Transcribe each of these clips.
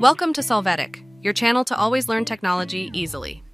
Welcome to Solvetic, your channel to always learn technology easily.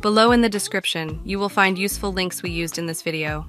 Below in the description, you will find useful links we used in this video.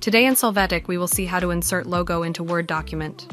Today in Solvetic, we will see how to insert logo into Word document.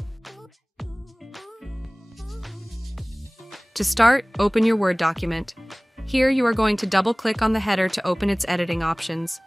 To start, open your Word document. Here you are going to double-click on the header to open its editing options.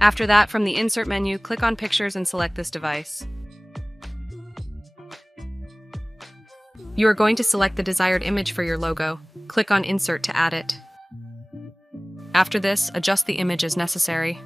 After that, from the Insert menu, click on Pictures and select this device. You are going to select the desired image for your logo. Click on Insert to add it. After this, adjust the image as necessary.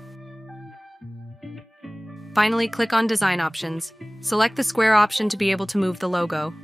Finally, click on Design Options. Select the square option to be able to move the logo.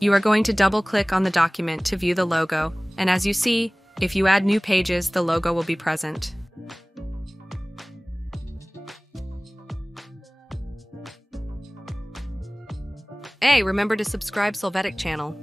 You are going to double click on the document to view the logo, and as you see, if you add new pages, the logo will be present. Hey, remember to subscribe Solvetic channel.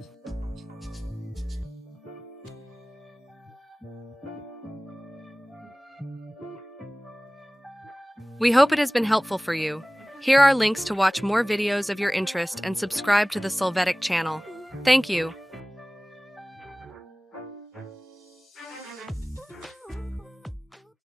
We hope it has been helpful for you. Here are links to watch more videos of your interest and subscribe to the Solvetic channel. Thank you.